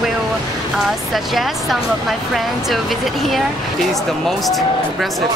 will uh, suggest some of my friends to visit here. It is the most impressive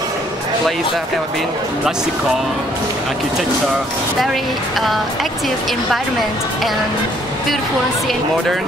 place I've ever been. Classical architecture. Very uh, active environment and beautiful scene. Modern,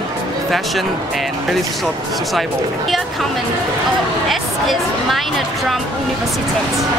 fashion, and really so- sociable. Here common uh, S is minor drum university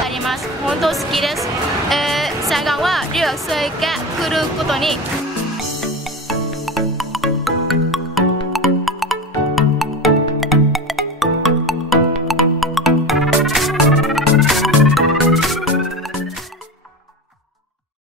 あります本当好きです、えー、サイガンは留学生が来ることに